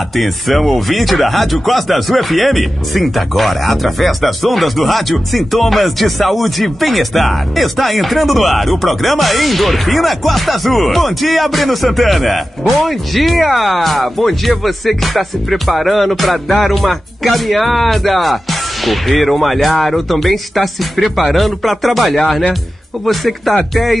Atenção, ouvinte da Rádio Costa Azul FM. Sinta agora, através das ondas do rádio, sintomas de saúde e bem-estar. Está entrando no ar o programa Endorfina Costa Azul. Bom dia, Breno Santana. Bom dia! Bom dia você que está se preparando para dar uma caminhada, correr ou malhar, ou também está se preparando para trabalhar, né? Ou você que está até aí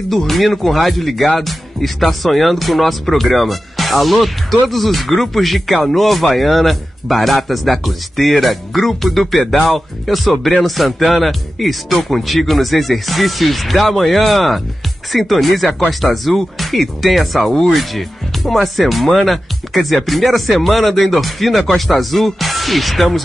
dormindo com o rádio ligado, está sonhando com o nosso programa. Alô, todos os grupos de canoa havaiana, Baratas da Costeira, Grupo do Pedal. Eu sou Breno Santana e estou contigo nos exercícios da manhã. Sintonize a Costa Azul e tenha saúde. Uma semana, quer dizer, a primeira semana do Endorfina Costa Azul e estamos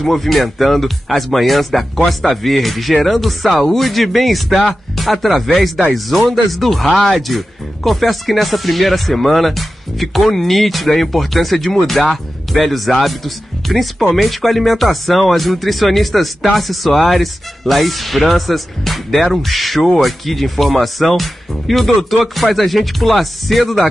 movimentando as manhãs da Costa Verde, gerando saúde e bem-estar através das ondas do rádio. Confesso que nessa primeira semana ficou nítido a importância de mudar velhos hábitos, principalmente com alimentação. As nutricionistas Tássia Soares, Laís Franças deram um show aqui de informação. E o doutor que faz a gente pular cedo da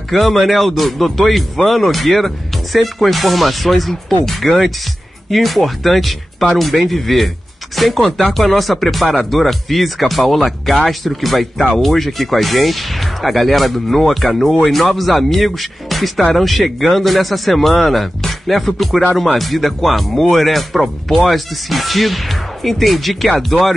cama, né? O doutor Ivan Nogueira, sempre com informações empolgantes e o importante para um bem viver. Sem contar com a nossa preparadora física, Paola Castro, que vai estar tá hoje aqui com a gente, a galera do Noa Canoa e novos amigos que estarão chegando nessa semana. Né, fui procurar uma vida com amor, né, propósito, sentido. Entendi que adoro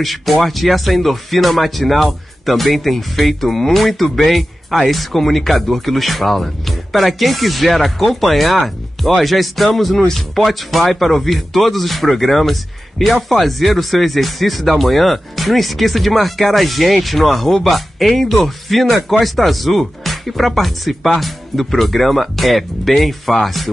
esporte e essa endorfina matinal também tem feito muito bem a esse comunicador que nos fala. Para quem quiser acompanhar, ó, já estamos no Spotify para ouvir todos os programas e ao fazer o seu exercício da manhã, não esqueça de marcar a gente no arroba Endorfina Costa Azul. E para participar do programa é bem fácil,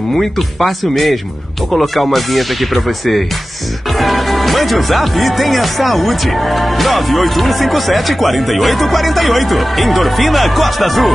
muito fácil mesmo. Vou colocar uma vinheta aqui para vocês. Mande um zap e tenha saúde. 981574848. Endorfina Costa Azul.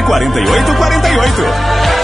981574848.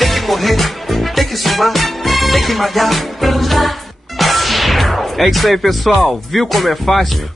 Tem que correr, tem que suar, tem que malhar. É isso aí, pessoal. Viu como é fácil?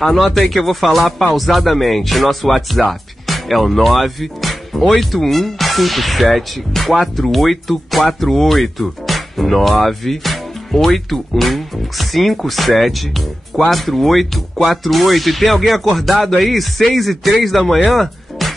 Anota aí que eu vou falar pausadamente. Nosso WhatsApp é o 98157 4848. 98157 4848. E tem alguém acordado aí? 6 e 3 da manhã?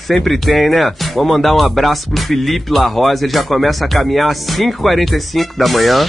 Sempre tem, né? Vou mandar um abraço pro Felipe La Rosa, ele já começa a caminhar às 5h45 da manhã.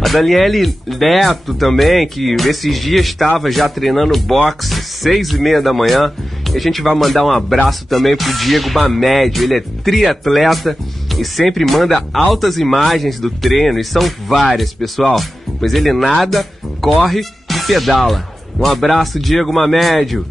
A Daniele Neto também, que esses dias estava já treinando boxe, seis e meia da manhã. E a gente vai mandar um abraço também pro Diego Bamédio, ele é triatleta e sempre manda altas imagens do treino, e são várias, pessoal. Pois ele nada, corre e pedala. Um abraço, Diego Mamédio.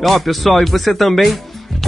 Ó, pessoal, e você também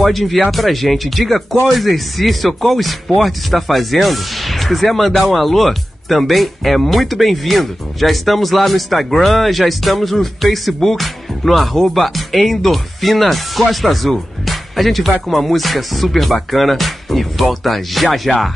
pode enviar pra gente. Diga qual exercício ou qual esporte está fazendo. Se quiser mandar um alô, também é muito bem-vindo. Já estamos lá no Instagram, já estamos no Facebook, no arroba Endorfina Costa Azul. A gente vai com uma música super bacana e volta já já.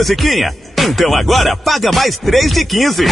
Musiquinha? Então agora paga mais 3 de 15.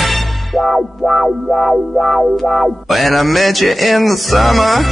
When I met you in the summer,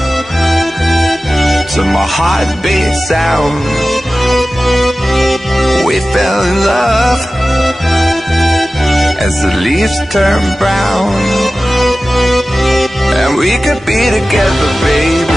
to my heartbeat sound, we fell in love as the leaves turn brown, and we could be together, baby,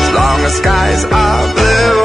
as long as skies are blue.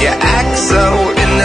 You act so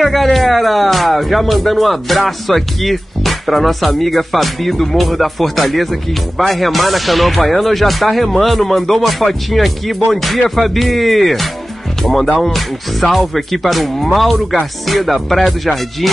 Dia, galera! Já mandando um abraço aqui para nossa amiga Fabi do Morro da Fortaleza que vai remar na canoa havaiana ou já tá remando, mandou uma fotinha aqui. Bom dia, Fabi! Vou mandar um, um salve aqui para o Mauro Garcia da Praia do Jardim,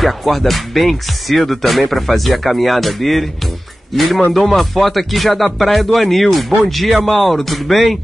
que acorda bem cedo também para fazer a caminhada dele. E ele mandou uma foto aqui já da Praia do Anil. Bom dia, Mauro, tudo bem?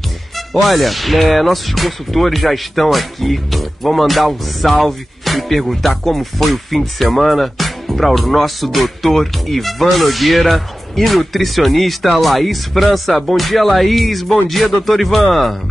Olha, né, nossos consultores já estão aqui. Vou mandar um salve e perguntar como foi o fim de semana para o nosso doutor Ivan Nogueira e nutricionista Laís França. Bom dia, Laís. Bom dia, doutor Ivan.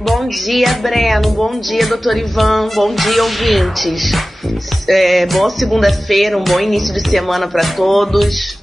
Bom dia, Breno. Bom dia, doutor Ivan. Bom dia, ouvintes. É, boa segunda-feira, um bom início de semana para todos.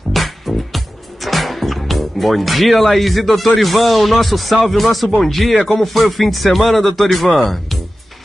Bom dia, Laís e doutor Ivan. O nosso salve, o nosso bom dia. Como foi o fim de semana, doutor Ivan?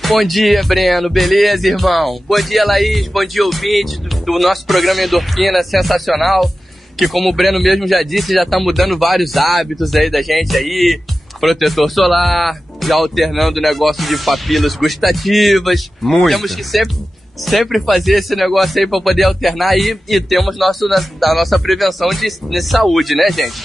Bom dia, Breno. Beleza, irmão? Bom dia, Laís. Bom dia, ouvinte do, do nosso programa Endorfina, sensacional. Que, como o Breno mesmo já disse, já está mudando vários hábitos aí da gente aí. Protetor solar, já alternando o negócio de papilas gustativas. Muito. Temos que sempre, sempre fazer esse negócio aí para poder alternar aí e temos nosso, a nossa prevenção de, de saúde, né, gente?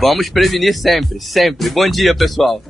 Vamos prevenir sempre, sempre. Bom dia, pessoal.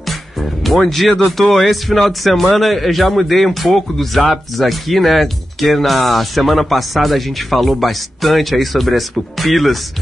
Bom dia, doutor. Esse final de semana eu já mudei um pouco dos hábitos aqui, né? Que na semana passada a gente falou bastante aí sobre as pupilas,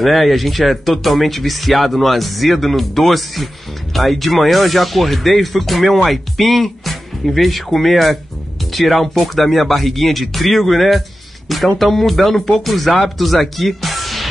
né? E a gente é totalmente viciado no azedo, no doce. Aí de manhã eu já acordei e fui comer um aipim, em vez de comer, tirar um pouco da minha barriguinha de trigo, né? Então estamos mudando um pouco os hábitos aqui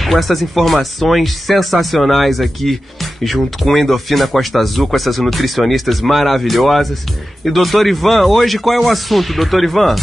com essas informações sensacionais aqui, junto com Endorfina Costa Azul, com essas nutricionistas maravilhosas. E doutor Ivan, hoje qual é o assunto, doutor Ivan?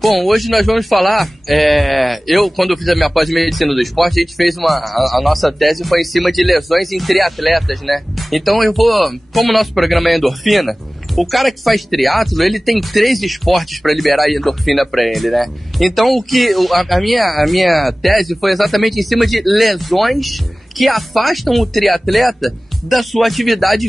Bom, hoje nós vamos falar. É, eu, quando fiz a minha pós-medicina do esporte, a gente fez uma. A, a, nossa tese foi em cima de lesões em triatletas, né? Então eu vou. Como o nosso programa é endorfina, o cara que faz triatlo, ele tem três esportes para liberar endorfina para ele, né? Então o que a, a, minha a minha tese foi exatamente em cima de lesões que afastam o triatleta da sua atividade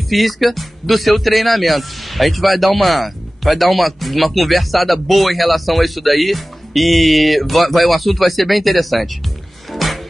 física, do seu treinamento. A gente vai dar uma vai dar uma, uma conversada boa em relação a isso daí e vai, vai o assunto vai ser bem interessante.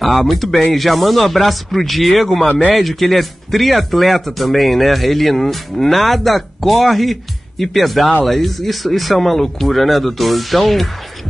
Ah, muito bem. Já manda um abraço pro Diego Mamédio, que ele é triatleta também, né? Ele nada, corre e pedala. Isso, isso, isso é uma loucura, né, doutor? Então,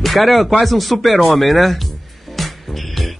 o cara é quase um super-homem, né?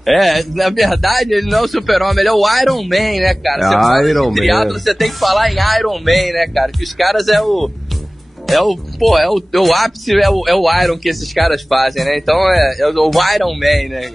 É, na verdade, ele não é o super-homem, ele é o Iron Man, né, cara? Você fala Iron Man. você tem que falar em Iron Man, né, cara? Que os caras é o é o, pô, é o, o ápice, é o, é o Iron que esses caras fazem, né? Então é, é o Iron Man, né?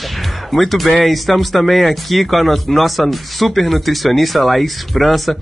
Muito bem, estamos também aqui com a no nossa super nutricionista Laís França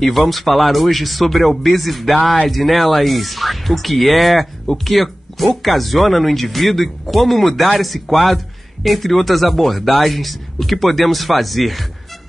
e vamos falar hoje sobre a obesidade, né, Laís? O que é, o que ocasiona no indivíduo e como mudar esse quadro, entre outras abordagens, o que podemos fazer.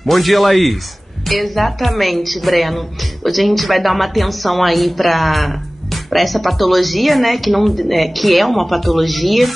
Bom dia, Laís. Exatamente, Breno. Hoje a gente vai dar uma atenção aí para para essa patologia, né, que não é, que é uma patologia.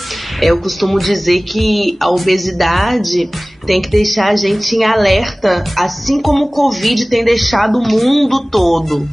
Eu costumo dizer que a obesidade tem que deixar a gente em alerta, assim como o Covid tem deixado o mundo todo.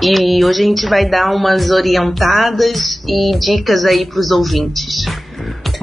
E hoje a gente vai dar umas orientadas e dicas aí para os ouvintes.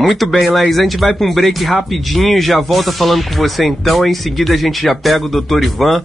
Muito bem, Laís, a gente vai para um break rapidinho já volta falando com você então. Em seguida a gente já pega o Dr. Ivan.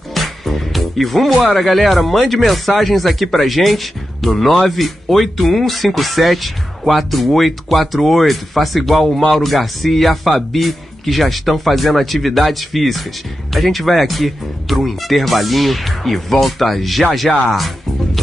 E vambora, galera, mande mensagens aqui pra gente no 98157 4848. Faça igual o Mauro Garcia e a Fabi que já estão fazendo atividades físicas. A gente vai aqui para um intervalinho e volta já já.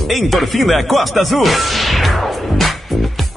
Endorfina Costa Azul.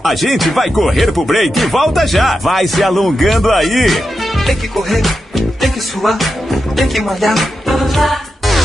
A gente vai correr pro break e volta já. Vai se alongando aí. Tem que correr, tem que suar, tem que malhar.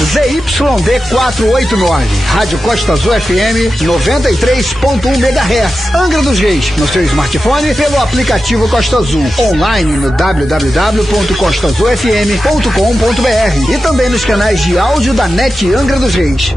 ZYD 489, Rádio Costa Azul FM 93.1 MHz, Angra dos Reis, no seu smartphone pelo aplicativo Costa Azul, online no www.costazulfm.com.br e também nos canais de áudio da NET Angra dos Reis.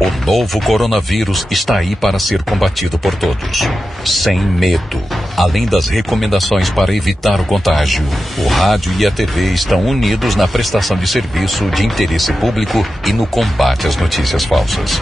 O novo coronavírus está aí para ser combatido por todos, sem medo. Além das recomendações para evitar o contágio, o rádio e a TV estão unidos na prestação de serviço de interesse público e no combate às notícias falsas.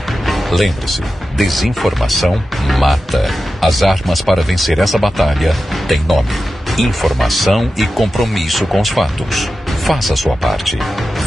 Lembre-se, Desinformação mata. As armas para vencer essa batalha têm nome: informação e compromisso com os fatos. Faça a sua parte.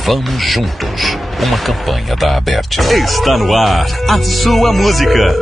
Vamos juntos. Uma campanha da Aberte. Está no ar a sua música.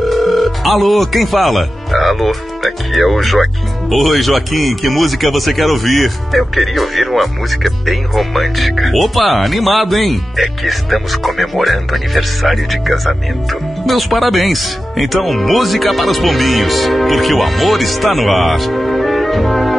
Alô, quem fala? Alô, aqui é o Joaquim. Oi, Joaquim, que música você quer ouvir? Eu queria ouvir uma música bem romântica. Opa, animado, hein? É que estamos comemorando aniversário de casamento. Meus parabéns. Então, música para os pombinhos, porque o amor está no ar.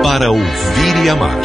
Para ouvir e amar.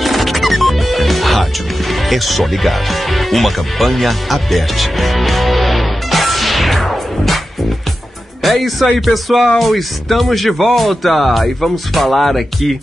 Rádio. É só ligar. Uma campanha aberta. É isso aí, pessoal. Estamos de volta e vamos falar aqui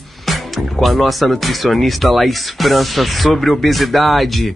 com a nossa nutricionista Laís França sobre obesidade.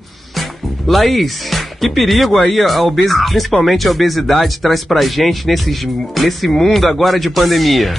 Laís, que perigo aí a obesidade, principalmente a obesidade traz pra gente nesse, nesse mundo agora de pandemia?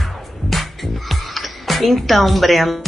Então, Breno,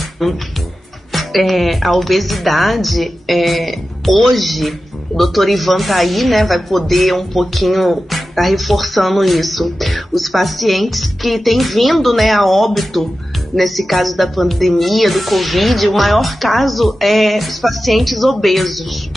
é, a obesidade é, hoje, o doutor Ivan tá aí, né? Vai poder um pouquinho tá reforçando isso. Os pacientes que têm vindo, né, a óbito nesse caso da pandemia, do Covid, o maior caso é os pacientes obesos.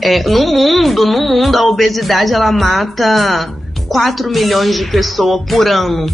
É, no mundo, no mundo, a obesidade ela mata 4 milhões de pessoas por ano.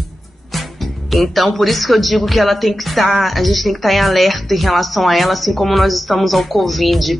Então, por isso que eu digo que ela tem que estar, a gente tem que estar em alerta em relação a ela, assim como nós estamos ao Covid,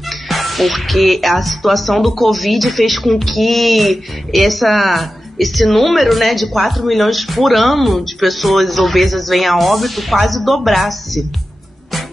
porque a situação do Covid fez com que essa esse número, né, de 4 milhões por ano de pessoas obesas venha a óbito quase dobrasse.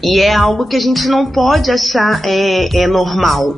E é algo que a gente não pode achar é, é normal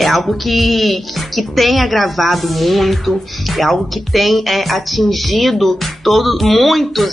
é algo que, que tem agravado muito, é algo que tem é, atingido todo, muitos,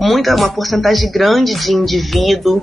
muita, uma porcentagem grande de indivíduo.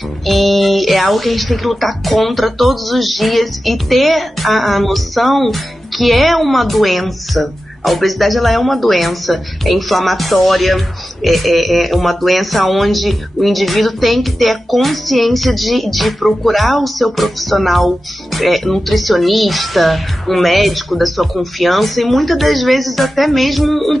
E é algo que a gente tem que lutar contra todos os dias e ter a, a noção que é uma doença a obesidade ela é uma doença é inflamatória, é, é, é, uma doença onde o indivíduo tem que ter a consciência de, de procurar o seu profissional é, nutricionista, um médico da sua confiança e muitas das vezes até mesmo um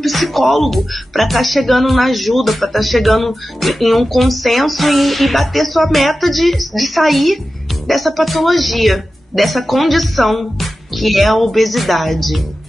psicólogo para estar tá chegando na ajuda, para estar tá chegando em, um consenso e, e bater sua meta de, de sair dessa patologia, dessa condição que é a obesidade.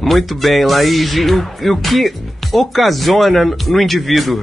Muito bem, Laís. E o, e o que ocasiona no indivíduo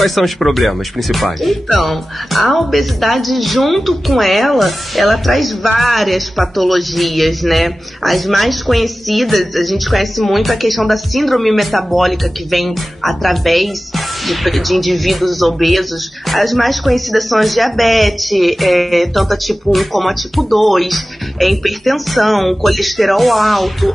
Quais são os problemas principais? Então, a obesidade, junto com ela, ela traz várias patologias, né? As mais conhecidas, a gente conhece muito a questão da síndrome metabólica que vem através de, de indivíduos obesos. As mais conhecidas são a diabetes, é, tanto a tipo 1 como a tipo 2, é, hipertensão, colesterol alto.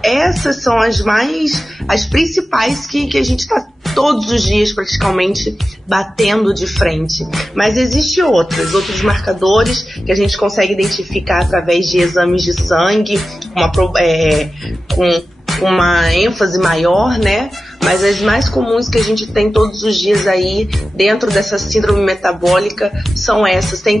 Essas são as mais, as principais que, que a gente está todos os dias praticamente batendo de frente. Mas existe outras, outros marcadores que a gente consegue identificar através de exames de sangue, uma, é, com uma ênfase maior, né? Mas as mais comuns que a gente tem todos os dias aí dentro dessa síndrome metabólica são essas. Tem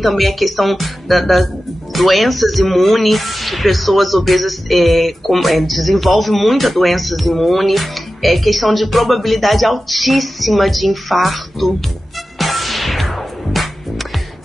também a questão das da doenças imunes, que pessoas obesas é, é, desenvolvem muitas doenças imunes é questão de probabilidade altíssima de infarto.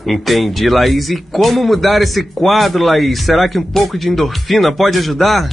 Entendi, Laís. E como mudar esse quadro, Laís? Será que um pouco de endorfina pode ajudar?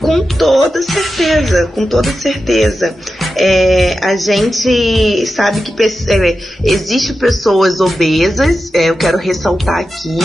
Com toda certeza, com toda certeza. É, a gente sabe que é, existe pessoas obesas, é, eu quero ressaltar aqui,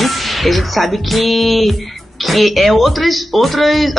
a gente sabe que que é outras, outras,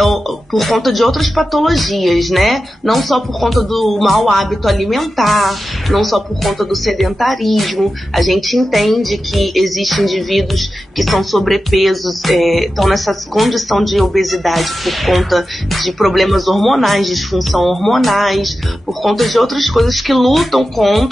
por conta de outras patologias, né? Não só por conta do mau hábito alimentar, não só por conta do sedentarismo. A gente entende que existem indivíduos que são sobrepesos, é, estão nessa condição de obesidade por conta de problemas hormonais, disfunção hormonais, por conta de outras coisas que lutam contra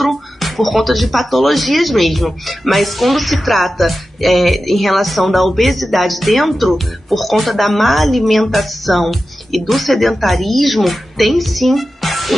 por conta de patologias mesmo. Mas quando se trata é, em relação da obesidade dentro, por conta da má alimentação e do sedentarismo, tem sim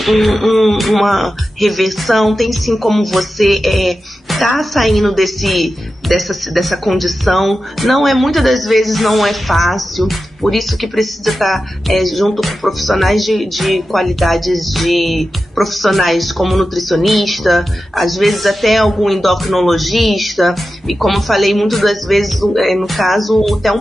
um, um, uma reversão, tem sim como você é, tá saindo desse, dessa, dessa condição. Não é, muitas das vezes não é fácil, por isso que precisa estar é, junto com profissionais de, de qualidades de profissionais como nutricionista, às vezes até algum endocrinologista, e como falei, muitas das vezes, é, no caso, até um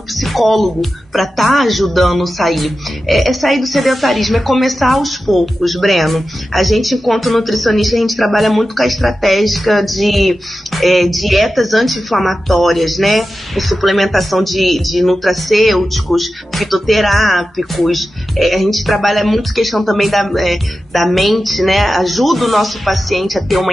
psicólogo para estar tá ajudando sair. É, é, sair do sedentarismo, é começar aos poucos, Breno. A gente, enquanto nutricionista, a gente trabalha muito com a estratégia de é, dietas anti-inflamatórias, né? Suplementação de, de nutracêuticos, fitoterápicos. É, a gente trabalha muito questão também da, é, da mente, né? Ajuda o nosso paciente a ter uma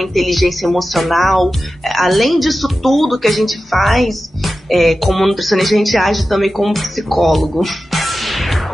inteligência emocional. Além disso tudo que a gente faz, é, como nutricionista, a gente age também como psicólogo.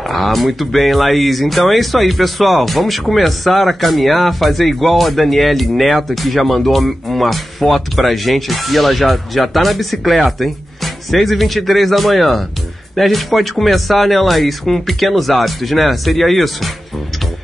Ah, muito bem, Laís. Então é isso aí, pessoal. Vamos começar a caminhar, fazer igual a Daniele Neto, que já mandou uma foto pra gente aqui. Ela já, já tá na bicicleta, hein? 6h23 da manhã. Né, a gente pode começar, né, Laís, com pequenos hábitos, né? Seria isso?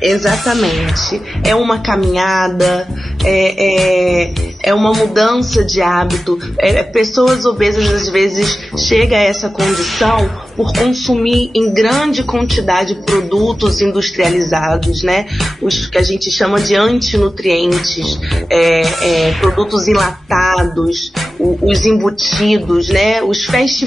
Exatamente. É uma caminhada, é, é, é uma mudança de hábito. É, pessoas obesas às vezes chegam a essa condição por consumir em grande quantidade produtos industrializados, né? Os que a gente chama de antinutrientes, é, é, produtos enlatados, o, os embutidos, né? Os fast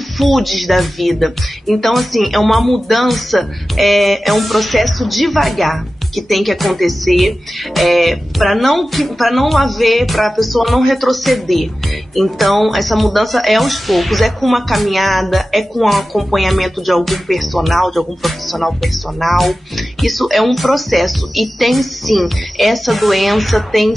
foods da vida. Então, assim, é uma mudança, é, é um processo devagar que tem que acontecer é, para não para não haver para a pessoa não retroceder. Então essa mudança é aos poucos, é com uma caminhada, é com o acompanhamento de algum personal, de algum profissional personal. Isso é um processo e tem sim essa doença tem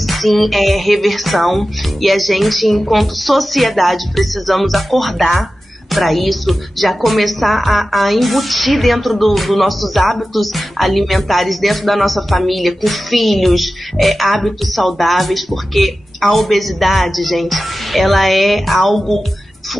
sim é, reversão e a gente enquanto sociedade precisamos acordar para isso, já começar a, a embutir dentro dos do nossos hábitos alimentares, dentro da nossa família, com filhos, é, hábitos saudáveis, porque a obesidade, gente, ela é algo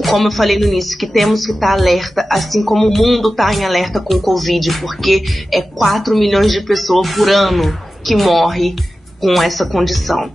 como eu falei no início, que temos que estar tá alerta, assim como o mundo está em alerta com o Covid, porque é 4 milhões de pessoas por ano que morre com essa condição.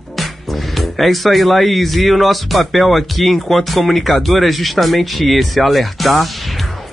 É isso aí, Laís. E o nosso papel aqui, enquanto comunicador, é justamente esse: alertar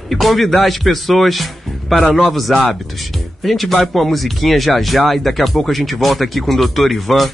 e convidar as pessoas para novos hábitos. A gente vai para uma musiquinha já já e daqui a pouco a gente volta aqui com o Dr. Ivan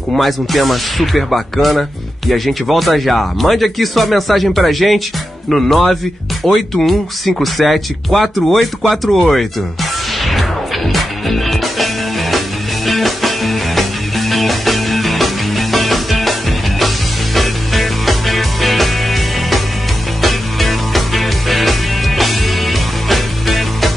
com mais um tema super bacana e a gente volta já. Mande aqui sua mensagem pra gente no 98157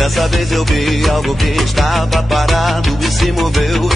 Dessa vez eu vi algo que estava parado e se moveu.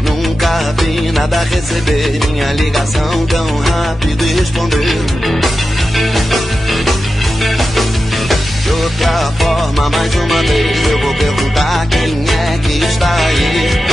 Nunca vi nada receber minha ligação tão rápido e responder. De outra forma, mais uma vez eu vou perguntar quem é que está aí.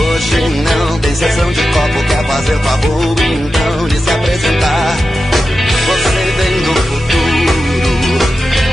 Hoje não tem sessão de copo, quer fazer favor então de se apresentar. Você vem do futuro,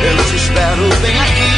eu te espero bem aqui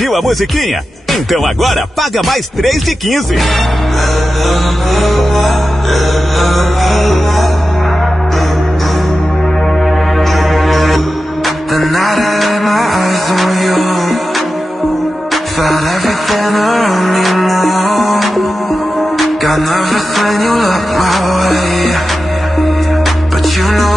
Curtiu a musiquinha? Então agora paga mais 3 de 15. The night I had my eyes on you Felt everything around me move Got nervous when you looked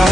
I'm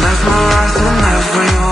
mesmerized in every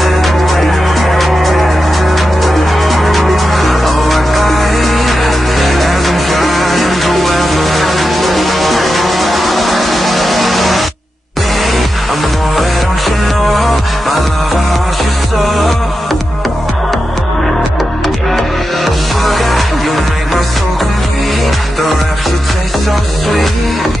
sweet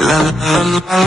La la la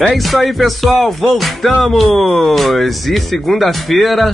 É isso aí, pessoal. Voltamos! E segunda-feira,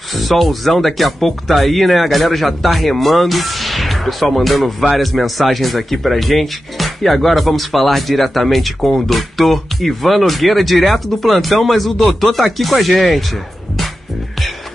solzão daqui a pouco tá aí, né? A galera já tá remando. O pessoal mandando várias mensagens aqui pra gente. E agora vamos falar diretamente com o doutor Ivan Nogueira, direto do plantão, mas o doutor tá aqui com a gente.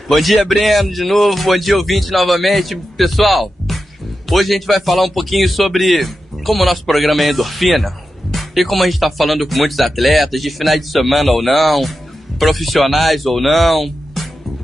Bom dia, Breno, de novo. Bom dia, ouvinte, novamente. Pessoal, hoje a gente vai falar um pouquinho sobre como o nosso programa é endorfina. E como a gente está falando com muitos atletas, de finais de semana ou não, profissionais ou não,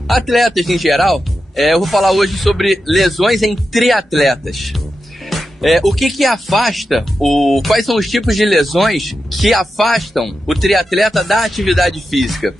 atletas em geral, é, eu vou falar hoje sobre lesões em triatletas. É, o que que afasta, o, quais são os tipos de lesões que afastam o triatleta da atividade física?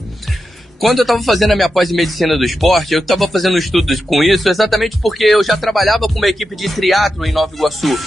Quando eu estava fazendo a minha pós em medicina do esporte, eu estava fazendo um estudo com isso exatamente porque eu já trabalhava com uma equipe de triatlo em Nova Iguaçu,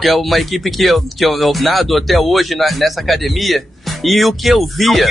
que é uma equipe que eu, que eu, eu nado até hoje na- nessa academia, e o que eu via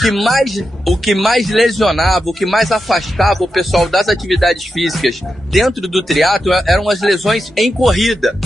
que mais, o que mais lesionava, o que mais afastava o pessoal das atividades físicas dentro do triatlo eram as lesões em corrida.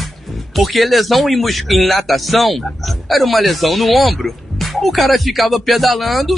Porque lesão em, em natação era uma lesão no ombro. O cara ficava pedalando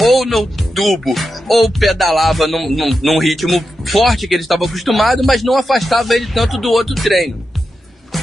ou no tubo, ou pedalava num, num- num ritmo forte que ele estava acostumado, mas não afastava ele tanto do outro treino.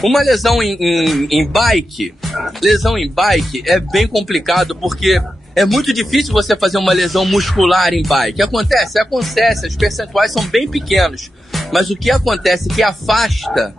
Uma lesão em, em, em bike, lesão em bike é bem complicado porque é muito difícil você fazer uma lesão muscular em bike. Acontece? Acontece, os percentuais são bem pequenos. Mas o que acontece que afasta,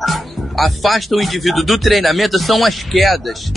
afasta o indivíduo do treinamento são as quedas.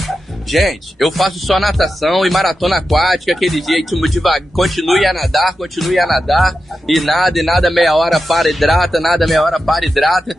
Gente, eu faço só natação e maratona aquática, aquele jeito devagar. Continue a nadar, continue a nadar. E nada, e nada, meia hora para, hidrata, nada, meia hora para, hidrata.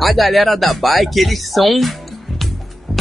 A galera da bike, eles são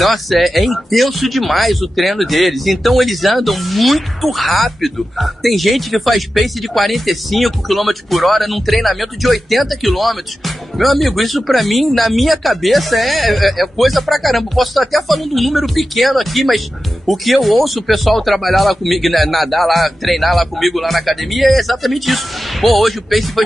nossa, é, é, intenso demais o treino deles. Então eles andam muito rápido. Tem gente que faz pace de 45 km por hora num treinamento de 80 km. Meu amigo, isso para mim, na minha cabeça, é, é, é, coisa pra caramba. Posso estar até falando um número pequeno aqui, mas o que eu ouço o pessoal trabalhar lá comigo, né, nadar lá, treinar lá comigo lá na academia é exatamente isso. Pô, hoje o pace foi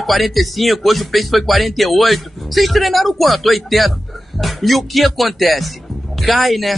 45, hoje o pace foi 48. Vocês treinaram quanto? 80. E o que acontece? cai, né?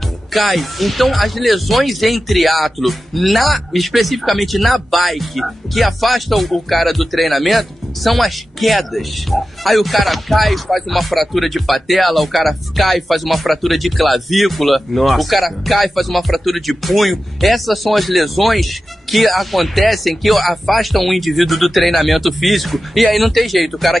Cai. Então, as lesões em triatlo, na, especificamente na bike, que afastam o cara do treinamento, são as quedas. Aí o cara cai, faz uma fratura de patela, o cara cai, faz uma fratura de clavícula, Nossa. o cara cai, faz uma fratura de punho. Essas são as lesões que acontecem, que afastam o indivíduo do treinamento físico. E aí não tem jeito, o cara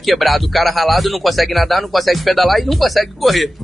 quebrado, o cara ralado, não consegue nadar, não consegue pedalar e não consegue correr.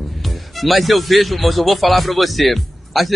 Mas eu vejo, mas eu vou falar para você.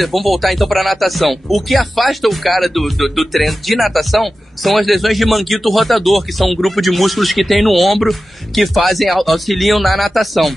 Vamos voltar então para natação. O que afasta o cara do, do, do, treino de natação são as lesões de manguito rotador, que são um grupo de músculos que tem no ombro que fazem auxiliam na natação.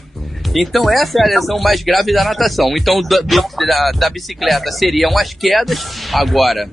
Então essa é a lesão mais grave da natação. Então do, da, da bicicleta seriam as quedas. Agora,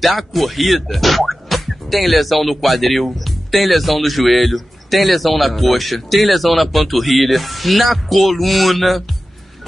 da corrida, tem lesão no quadril, tem lesão no joelho, tem lesão na coxa, tem lesão na panturrilha, na coluna,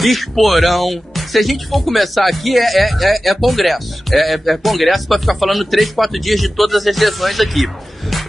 esporão. Se a gente for começar aqui, é, é, é, é congresso. É, é, é congresso para ficar falando três, quatro dias de todas as lesões aqui.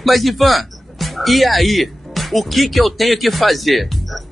Mas, Ivan, e aí? O que, que eu tenho que fazer?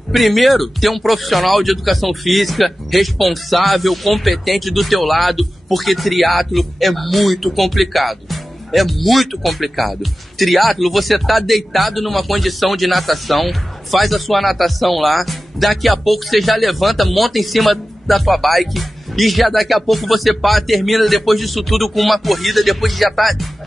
Primeiro, ter um profissional de educação física responsável, competente do teu lado, porque triatlo é muito complicado é muito complicado. Triatlo, você tá deitado numa condição de natação, faz a sua natação lá, daqui a pouco você já levanta, monta em cima da tua bike e já daqui a pouco você para, termina depois disso tudo com uma corrida, depois de já tá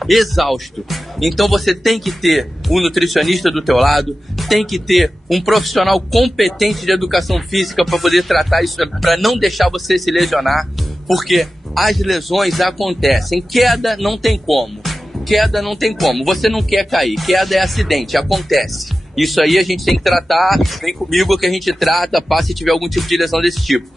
exausto. Então você tem que ter um nutricionista do teu lado, tem que ter um profissional competente de educação física para poder tratar isso, para não deixar você se lesionar, porque as lesões acontecem. Queda não tem como queda não tem como. Você não quer cair. Queda é acidente, acontece. Isso aí a gente tem que tratar, vem comigo que a gente trata, passa se tiver algum tipo de lesão desse tipo.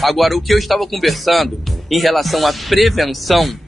Agora, o que eu estava conversando em relação à prevenção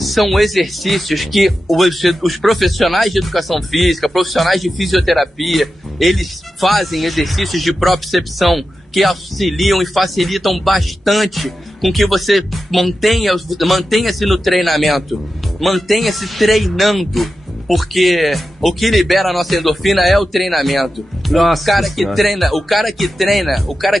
são exercícios que os, os, profissionais de educação física, profissionais de fisioterapia, eles fazem exercícios de propriocepção que auxiliam e facilitam bastante com que você mantenha, mantenha-se no treinamento, mantenha-se treinando, porque o que libera a nossa endorfina é o treinamento. Nossa, o cara que senhora. treina, o cara que treina, o cara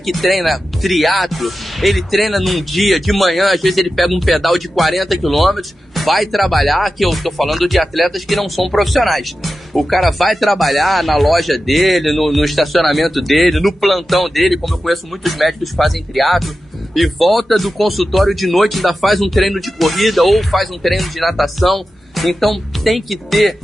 que treina triatlo, ele treina num dia de manhã, às vezes ele pega um pedal de 40 quilômetros, vai trabalhar, que eu tô falando de atletas que não são profissionais. O cara vai trabalhar na loja dele, no, no estacionamento dele, no plantão dele, como eu conheço muitos médicos que fazem triatlo, e volta do consultório de noite, ainda faz um treino de corrida ou faz um treino de natação. Então tem que ter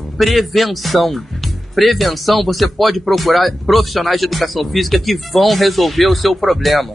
prevenção. Prevenção, você pode procurar profissionais de educação física que vão resolver o seu problema.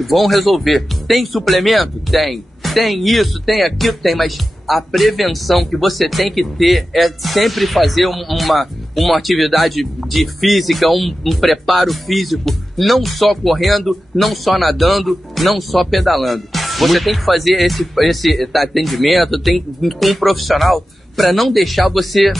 Vão resolver. Tem suplemento? Tem. Tem isso, tem aquilo, tem, mas a prevenção que você tem que ter é sempre fazer uma, uma atividade de física, um, um, preparo físico, não só correndo, não só nadando, não só pedalando. Você Muito... tem que fazer esse, esse atendimento tem, com um profissional para não deixar você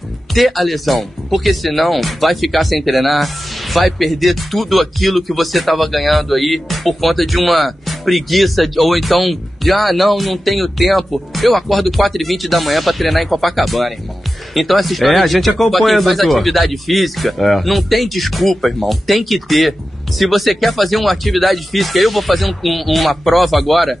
ter a lesão, porque senão vai ficar sem treinar, vai perder tudo aquilo que você estava ganhando aí por conta de uma preguiça ou então de ah, não, não tenho tempo. Eu acordo 4h20 da manhã para treinar em Copacabana, irmão. Então essa história é, a gente acompanha, quem faz doutor. atividade física, é. não tem desculpa, irmão. Tem que ter. Se você quer fazer uma atividade física, eu vou fazer um, um, uma prova agora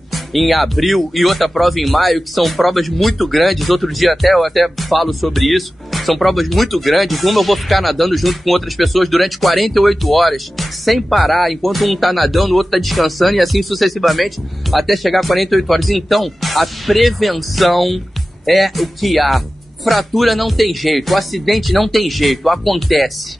em abril e outra prova em maio, que são provas muito grandes. Outro dia até eu até falo sobre isso. São provas muito grandes. Uma eu vou ficar nadando junto com outras pessoas durante 48 horas, sem parar, enquanto um tá nadando, o outro tá descansando e assim sucessivamente até chegar a 48 horas. Então, a prevenção é o que há. Fratura não tem jeito, acidente não tem jeito, acontece.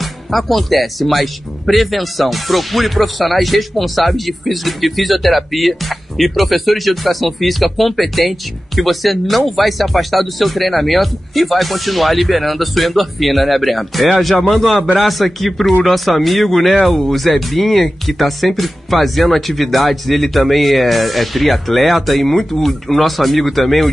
Acontece, mas prevenção. Procure profissionais responsáveis de, fisi de fisioterapia e professores de educação física competentes que você não vai se afastar do seu treinamento e vai continuar liberando a sua endorfina, né, Breno? É, já manda um abraço aqui pro nosso amigo, né, o Zebinha, que tá sempre fazendo atividades. Ele também é, é triatleta e muito o, o nosso amigo também, o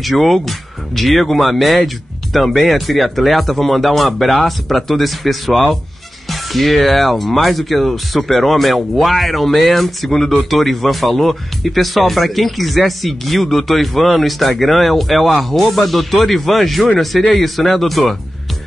Diogo, Diego Também é triatleta. Vou mandar um abraço para todo esse pessoal que é mais do que o super-homem, é o Iron Man, segundo o doutor Ivan falou. E pessoal, para quem quiser seguir o doutor Ivan no Instagram, é o, é o arroba doutor Ivan Júnior, seria isso, né, doutor?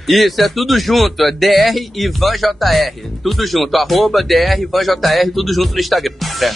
Isso, é tudo junto, é DR Ivan JR, tudo junto, arroba DR Ivan JR, tudo junto no Instagram. É.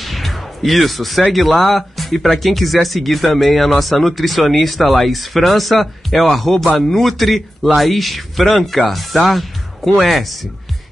Isso, segue lá. E para quem quiser seguir também a nossa nutricionista Laís França, é o arroba Nutri Laís Franca, tá? Com S.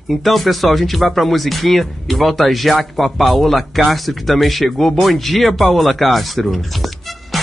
Então, pessoal, a gente vai pra musiquinha e volta já com a Paola Castro, que também chegou. Bom dia, Paola Castro.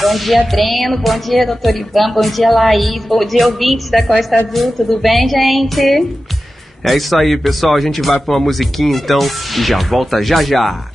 Bom dia, Breno. Bom dia, doutor Ivan. Bom dia, Laís. Bom dia, ouvintes da Costa Azul. Tudo bem, gente? É isso aí, pessoal. A gente vai pra uma musiquinha então e já volta já já.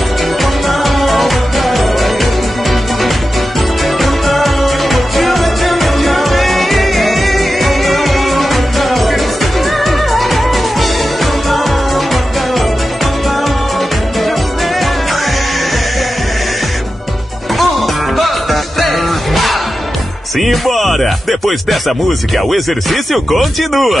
Dessa música, o exercício continua.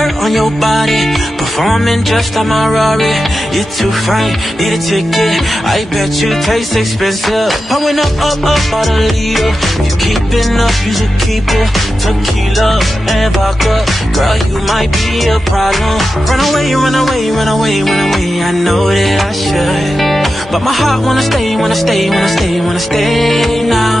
On your body. Performing just like my Rari. You're too fine, need a ticket. I bet you taste expensive. Pouring up, up, up, out a leader. You keeping up, you should keep it. Tequila and vodka. Girl, you might be a problem. Run away, run away, run away, run away. I know that I should. But my heart wanna stay, wanna stay, wanna stay, wanna stay now.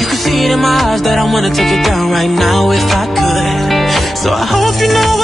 You can see it in my eyes that I wanna take it down right now if I could. So I hope you know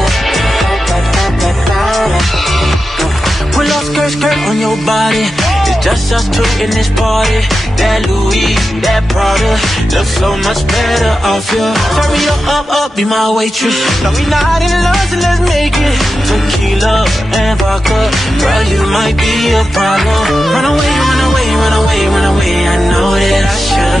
skirt on your body. It's just us two in this party. That Louis, that Prada, looks so much better off you. Turn me up, up, up, be my waitress. No, we not in love, so let's make it. Tequila and vodka, girl, you might be a problem. Run away, run away, run away, run away. I know that I should,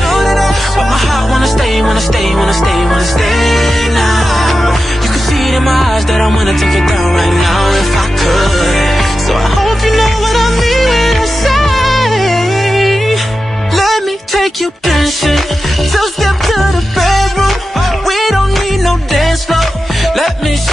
but my heart wanna stay, wanna stay, wanna stay, wanna stay now. You can see it in my eyes that I wanna take it down right now if I could. So I hope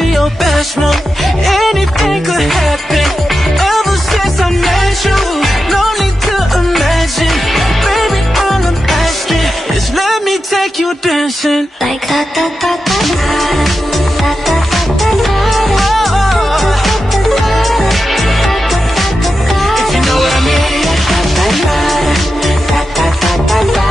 See your best move. Anything could happen. Ever since I met you, no need to imagine. Baby, all I'm asking is let me take you dancing. Like that, that, that,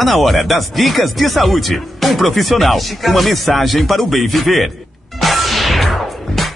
Tá na hora das dicas de saúde. Um profissional, uma mensagem para o bem viver.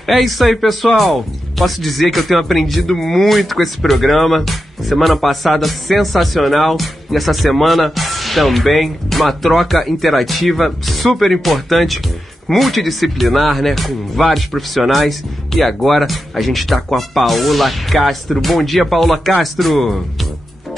É isso aí, pessoal. Posso dizer que eu tenho aprendido muito com esse programa. Semana passada, sensacional. E essa semana também uma troca interativa super importante, multidisciplinar, né? Com vários profissionais. E agora a gente está com a Paola Castro. Bom dia, Paola Castro.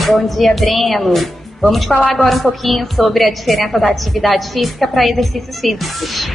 Bom dia, Breno. Vamos falar agora um pouquinho sobre a diferença da atividade física para exercícios físicos.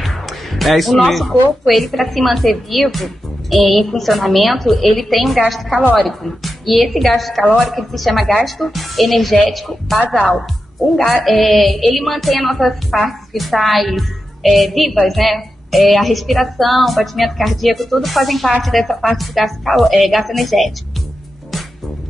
É isso o nosso mesmo. corpo, ele para se manter vivo eh, em funcionamento, ele tem um gasto calórico. E esse gasto calórico ele se chama gasto energético basal. Um eh, ele mantém as nossas partes vitais eh, vivas, né? Eh, a respiração, o batimento cardíaco, tudo fazem parte dessa parte do gasto, eh, gasto energético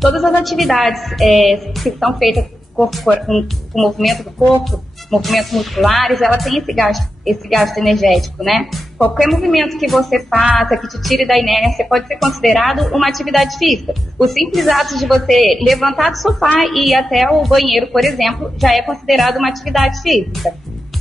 todas as atividades é, que são feitas corpo- com, o movimento do corpo, movimentos musculares, ela tem esse gasto, esse gasto energético, né? Qualquer movimento que você faça, que te tire da inércia, pode ser considerado uma atividade física. O simples ato de você levantar do sofá e ir até o banheiro, por exemplo, já é considerado uma atividade física.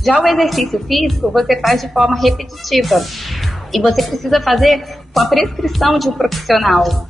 Já o exercício físico, você faz de forma repetitiva. E você precisa fazer com a prescrição de um profissional.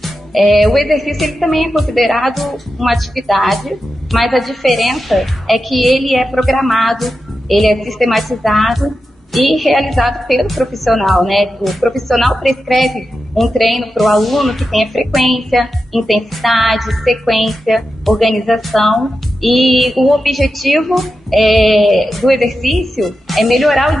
É, o exercício ele também é considerado uma atividade, mas a diferença é que ele é programado, ele é sistematizado e realizado pelo profissional, né? O profissional prescreve um treino para o aluno que tenha frequência, intensidade, sequência, organização e o objetivo é, do exercício é melhorar o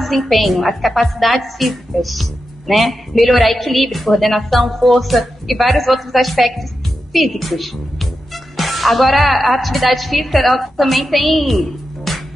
desempenho, as capacidades físicas, né? Melhorar equilíbrio, coordenação, força e vários outros aspectos físicos. Agora, a atividade física também tem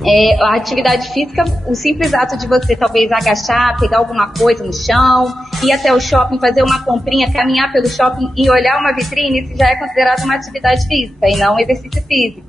é, a atividade física, o simples ato de você talvez agachar, pegar alguma coisa no chão, ir até o shopping, fazer uma comprinha, caminhar pelo shopping e olhar uma vitrine, isso já é considerado uma atividade física e não um exercício físico.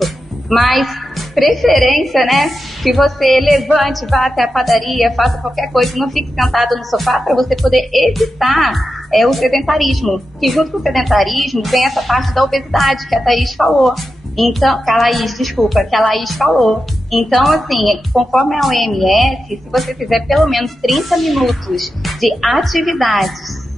Mas preferência, né, que você levante, vá até a padaria, faça qualquer coisa, não fique sentado no sofá para você poder evitar é, o sedentarismo. Que junto com o sedentarismo vem essa parte da obesidade que a Thaís falou. Então, que a Laís, desculpa, que a Laís falou. Então, assim, conforme a OMS, se você fizer pelo menos 30 minutos de atividades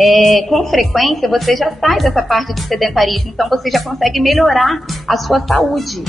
é, com frequência, você já sai dessa parte do sedentarismo, então você já consegue melhorar a sua saúde.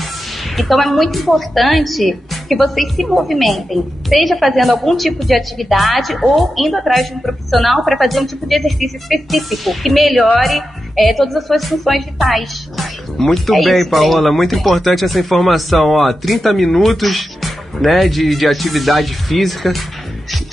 Então é muito importante que vocês se movimentem, seja fazendo algum tipo de atividade ou indo atrás de um profissional para fazer um tipo de exercício específico que melhore é, todas as suas funções vitais. Muito é bem, Paola, muito importante essa informação. Ó, 30 minutos né, de, de atividade física.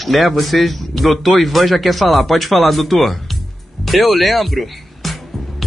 Né, você, doutor Ivan, já quer falar. Pode falar, doutor. Eu lembro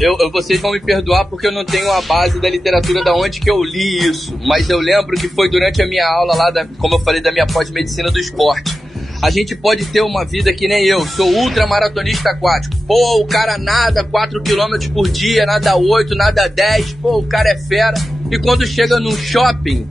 eu, eu, vocês vão me perdoar porque eu não tenho a base da literatura da onde que eu li isso, mas eu lembro que foi durante a minha aula lá, da, como eu falei, da minha pós-medicina do esporte. A gente pode ter uma vida que nem eu, sou ultramaratonista aquático. Pô, o cara nada 4 km por dia, nada 8, nada 10, pô, o cara é fera. E quando chega num shopping,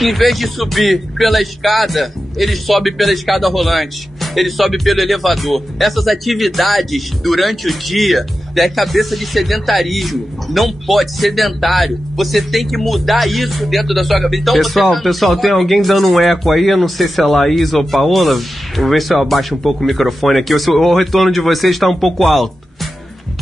em vez de subir pela escada, ele sobe pela escada rolante ele sobe pelo elevador. Essas atividades durante o dia é cabeça de sedentarismo. Não pode, sedentário. Você tem que mudar isso dentro da sua cabeça. Então, pessoal, tá pessoal, tem alguém dando um eco aí? Eu não sei se é Laís ou Paola. Vou ver se eu abaixo um pouco o microfone aqui. O, o retorno de vocês está um pouco alto.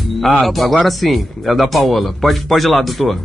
Hum, ah, tá agora sim, é da Paola. Pode, pode ir lá, doutor.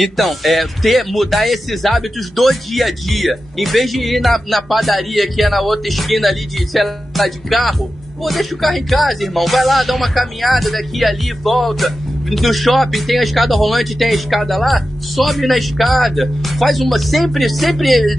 Então, é ter, mudar esses hábitos do dia a dia. Em vez de ir na, na padaria, que é na outra esquina ali de, sei lá, de carro, pô, deixa o carro em casa, irmão. Vai lá, dá uma caminhada daqui ali, volta no shopping tem a escada rolante, tem a escada lá, sobe na escada, faz uma sempre, sempre,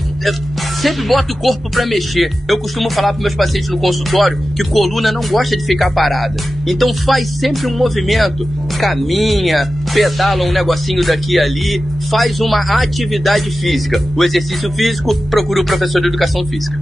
sempre bota o corpo para mexer. Eu costumo falar para meus pacientes no consultório que coluna não gosta de ficar parada. Então faz sempre um movimento, caminha, pedala um negocinho daqui e ali, faz uma atividade física. O exercício físico, procura o professor de educação física.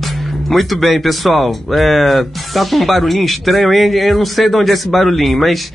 Muito bem, pessoal. É, tá com um barulhinho estranho aí, eu não sei de onde é esse barulhinho, mas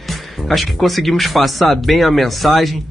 acho que conseguimos passar bem a mensagem.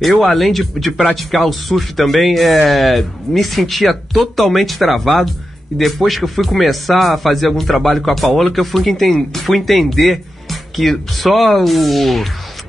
Eu, além de, de praticar o surf também, é, me sentia totalmente travado. E depois que eu fui começar a fazer algum trabalho com a Paola, que eu fui, enten fui entender que só o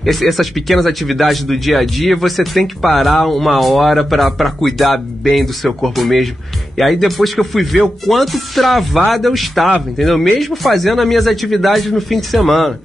esse, essas pequenas atividades do dia a dia, você tem que parar uma hora para cuidar bem do seu corpo mesmo. E aí depois que eu fui ver o quanto travado eu estava, entendeu? Mesmo fazendo as minhas atividades no fim de semana.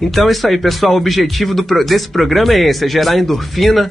Então é isso aí, pessoal. O objetivo do, desse programa é esse: é gerar endorfina,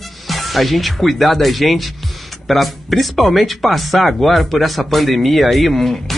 a gente cuidar da gente para principalmente passar agora por essa pandemia aí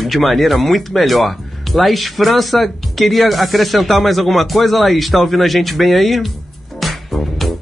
de maneira muito melhor. Laís França, queria acrescentar mais alguma coisa, Laís? Está ouvindo a gente bem aí?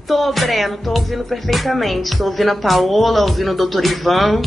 Tô, Breno, tô ouvindo perfeitamente. Tô ouvindo a Paola, ouvindo o Dr. Ivan.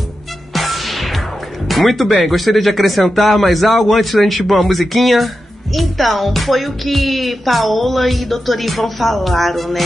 Muito bem, gostaria de acrescentar mais algo antes da gente ir uma musiquinha? Então, foi o que Paola e Dr. Ivan falaram, né?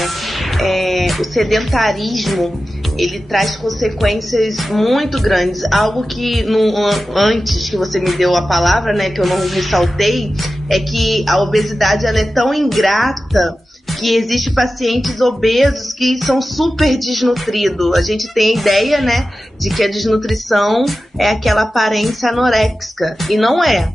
É, o sedentarismo ele traz consequências muito grandes. Algo que no, antes que você me deu a palavra, né, que eu não ressaltei, é que a obesidade ela é tão ingrata que existe pacientes obesos que são super desnutridos. A gente tem a ideia, né, de que a desnutrição é aquela aparência anoréxica e não é.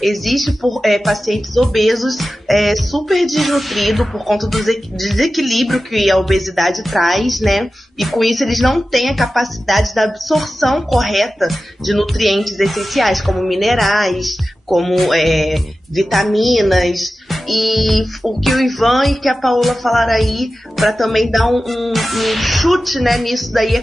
Existe por, é, pacientes obesos é, super desnutridos por conta do desequilíbrio que a obesidade traz, né? E com isso eles não têm a capacidade da absorção correta de nutrientes essenciais, como minerais, como é, vitaminas e o que o Ivan e que a Paola falaram aí para também dar um, um, um, chute né, nisso daí é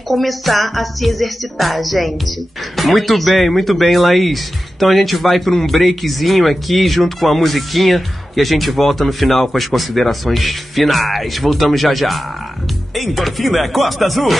começar a se exercitar, gente. Muito bem, muito bem, Laís. Então a gente vai para um breakzinho aqui junto com a musiquinha e a gente volta no final com as considerações finais. Voltamos já já. Endorfina Costa Azul.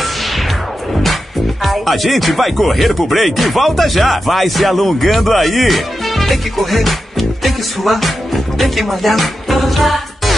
A gente vai correr pro break e volta já. Vai se alongando aí. Tem que correr, tem que suar, tem que malhar.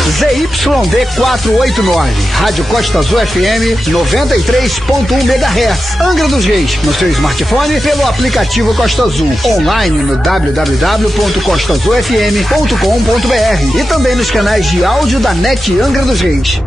ZYD 489, Rádio Costa Azul FM 93.1 MHz, Angra dos Reis, no seu smartphone pelo aplicativo Costa Azul, online no www.costazulfm.com.br e também nos canais de áudio da NET Angra dos Reis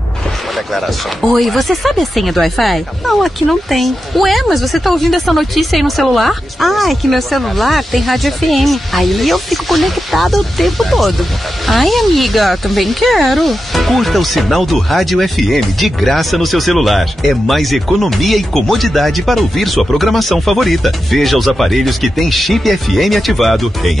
declaração. Oi, você sabe a senha do Wi-Fi? Não, aqui não tem. Ué, mas você tá ouvindo essa notícia aí no celular? Ah, é que meu celular tem rádio FM. Aí eu fico conectada o tempo todo. Ai, amiga, também quero. Curta o sinal do Rádio FM de graça no seu celular. É mais economia e comodidade para ouvir sua programação favorita. Veja os aparelhos que têm chip FM ativado em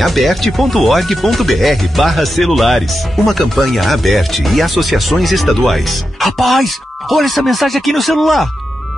aberte.org.br barra celulares. Uma campanha aberte e associações estaduais. Rapaz, olha essa mensagem aqui no celular.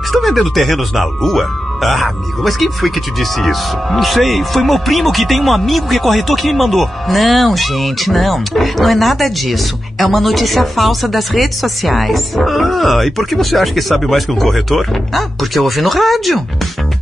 Estão vendendo terrenos na Lua? Ah, amigo, mas quem foi que te disse isso? Não sei, foi meu primo que tem um amigo que é corretor que me mandou. Não, gente, não. Não é nada disso. É uma notícia falsa das redes sociais. Ah, e por que você acha que sabe mais que um corretor? Ah, porque eu ouvi no rádio.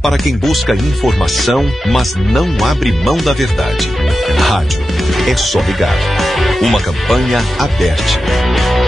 Para quem busca informação, mas não abre mão da verdade. Rádio. É só ligar. Uma campanha aberta.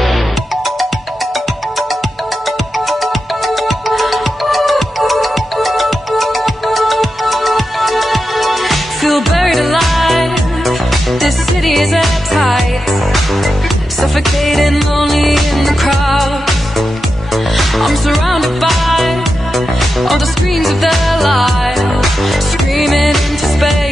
Suffocating, lonely in the crowd.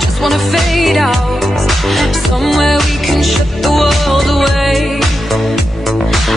Just wanna fade out. Somewhere we can shut the world away.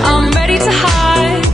I'm ready to hide,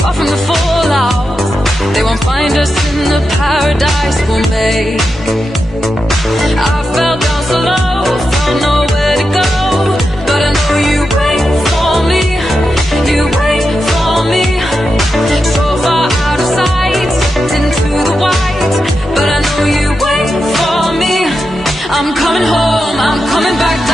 far from the fallout. They won't find us in the paradise we'll make.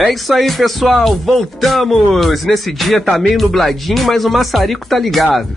É isso aí, pessoal. Voltamos. Nesse dia tá meio nubladinho, mas o maçarico tá ligado.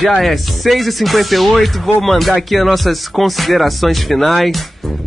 Já é 6h58, vou mandar aqui as nossas considerações finais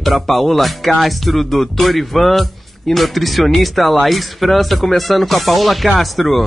para Paola Castro, doutor Ivan e nutricionista Laís França, começando com a Paola Castro.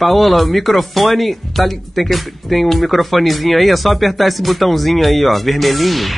Paola, o microfone, tá, tem, que, tem um microfonezinho aí, é só apertar esse botãozinho aí, ó, vermelhinho.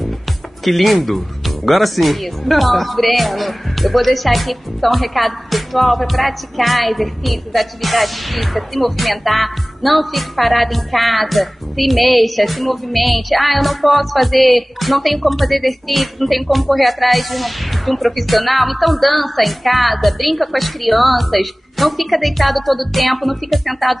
Que lindo. Agora sim. Isso. Então, Breno, eu vou deixar aqui então, um recado pessoal para praticar exercícios, atividade física, se movimentar, não fique parado em casa, se mexa, se movimente. Ah, eu não posso fazer, não tenho como fazer exercício, não tenho como correr atrás de um, de um profissional. Então dança em casa, brinca com as crianças, não fica deitado todo o tempo, não fica sentado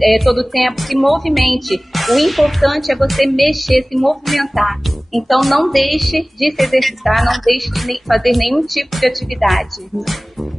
é, todo o tempo, se movimente. O importante é você mexer, se movimentar. Então não deixe de se exercitar, não deixe de fazer nenhum tipo de atividade.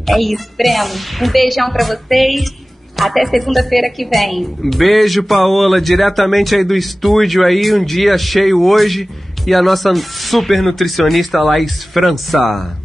É isso, Breno. Um beijão pra vocês. Até segunda-feira que vem. Beijo, Paola, diretamente aí do estúdio aí, um dia cheio hoje. E a nossa super nutricionista Laís França.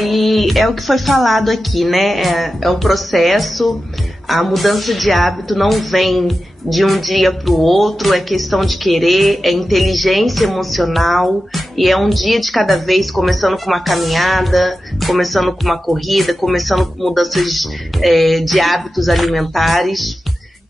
E é o que foi falado aqui, né? É, é um processo, a mudança de hábito não vem de um dia para o outro, é questão de querer, é inteligência emocional e é um dia de cada vez, começando com uma caminhada, começando com uma corrida, começando com mudanças é, de hábitos alimentares.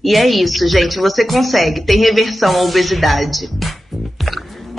E é isso, gente, você consegue, tem reversão à obesidade.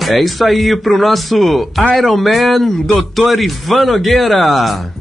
É isso aí pro nosso Iron Man, Dr. Ivan Nogueira.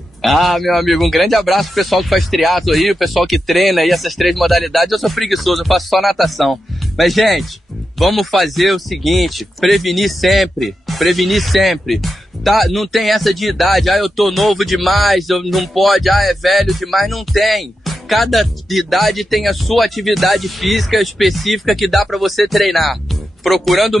Ah, meu amigo, um grande abraço pro pessoal que faz triatlo aí, o pessoal que treina aí essas três modalidades. Eu sou preguiçoso, eu faço só natação. Mas, gente, vamos fazer o seguinte: prevenir sempre. Prevenir sempre. Tá? Não tem essa de idade, ah, eu tô novo demais, eu não pode, ah, é velho demais. Não tem. Cada idade tem a sua atividade física específica que dá pra você treinar procurando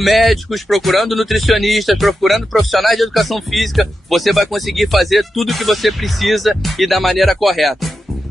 médicos, procurando nutricionistas, procurando profissionais de educação física, você vai conseguir fazer tudo o que você precisa e da maneira correta.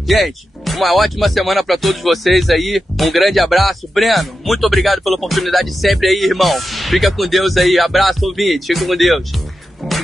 Gente, uma ótima semana para todos vocês aí. Um grande abraço. Breno, muito obrigado pela oportunidade sempre aí, irmão. Fica com Deus aí. Abraço, ouvinte. Fica com Deus.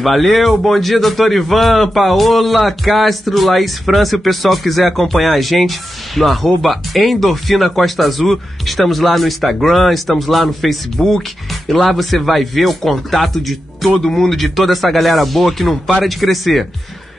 Valeu, bom dia, doutor Ivan, Paola, Castro, Laís França. E o pessoal quiser acompanhar a gente no arroba Endorfina Costa Azul. Estamos lá no Instagram, estamos lá no Facebook. E lá você vai ver o contato de todo mundo, de toda essa galera boa que não para de crescer.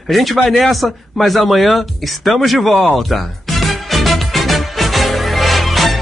A gente vai nessa, mas amanhã estamos de volta.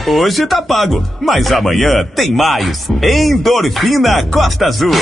Hoje tá pago, mas amanhã tem mais. Endorfina Costa Azul.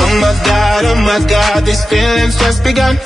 Oh my god, oh my god, these feelings just begun.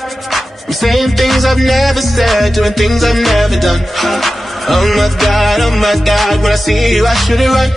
I'm saying things I've never said, doing things I've never done. Oh my god, oh my god, when I see you I should it right.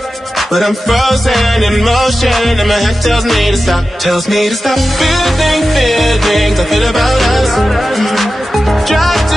But I'm frozen in motion and my head tells me to stop, tells me to stop. Feeling feelings I feel about us. Mm. Try to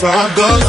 that's where I go.